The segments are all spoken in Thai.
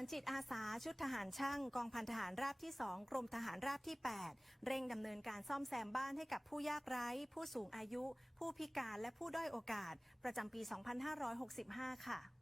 ารจิตอาสาชุดทหารช่างกองพันทหารราบที่ 2 กรมทหารราบที่ 8 เร่งดำเนินการซ่อมแซมบ้านให้กับผู้ยากไร้ ผู้สูงอายุ ผู้พิการและผู้ด้อยโอกาส ประจำปี 2565 ค่ะ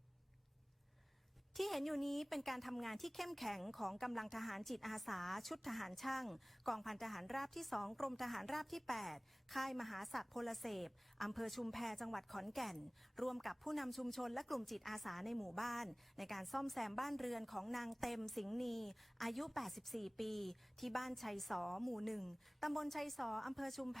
ห็นอยู่นี้เป็นการทำงานที่เข้มแข็งของกำลังทหารจิตอาสา ชุดทหารช่าง กองพันทหารราบที่ 2 กรมทหารราบที่ 8 ค่ายมหาศักดิ์พลเสพอำเภอชุมแพจังหวัดขอนแก่น ร่วมกับผู้นำชุมชนและกลุ่มจิตอาสาในหมู่บ้าน ในการซ่อมแซมบ้านเรือนของนางเต็มสิงห์นีอายุ 84 ปี ที่บ้านชัยสอหมู่หนึ่งตำบลชัยสออำเภอชุมแพ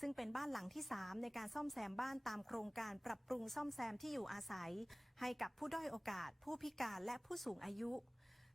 ซึ่งเป็นบ้านหลังที่ 3 ในการซ่อมแซมบ้านตามโครงการปรับปรุงซ่อมแซมที่อยู่อาศัย ให้กับผู้ด้อยโอกาสผู้พิการและผู้สูงอายุ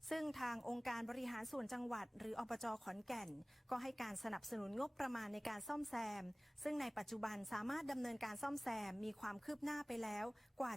ซึ่งทางองค์การบริหารส่วนจังหวัด หรืออบจขอนแก่น ก็ให้การสนับสนุนงบประมาณในการซ่อมแซม ซึ่งในปัจจุบันสามารถดำเนินการซ่อมแซมมีความคืบหน้าไปแล้วกว่า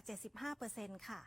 75%ค่ะ